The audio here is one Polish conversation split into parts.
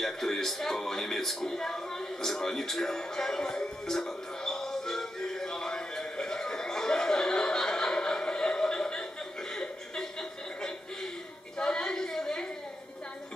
Jak to jest po niemiecku? Zapalniczka. Zapal to.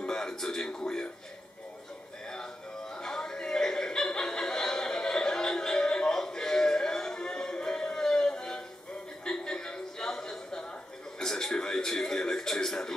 Bardzo dziękuję. Zaśpiewajcie w dialekcie z nadmorza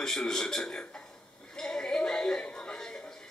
Pomyśl życzenie.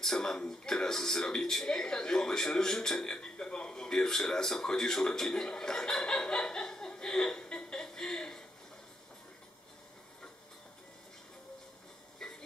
Co mam teraz zrobić? Pomyśl życzenie. Pierwszy raz obchodzisz urodziny? Tak.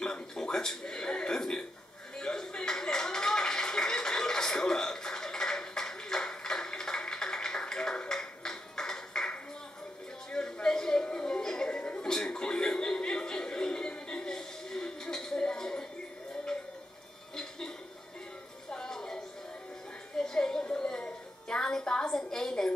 Mam dmuchać? Pewnie.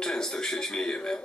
Często się śmiejemy.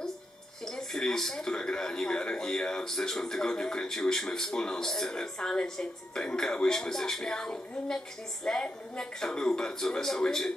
Filiz, która gra Nigar i ja w zeszłym tygodniu kręciłyśmy wspólną scenę. Pękałyśmy ze śmiechu. To był bardzo wesoły dzień.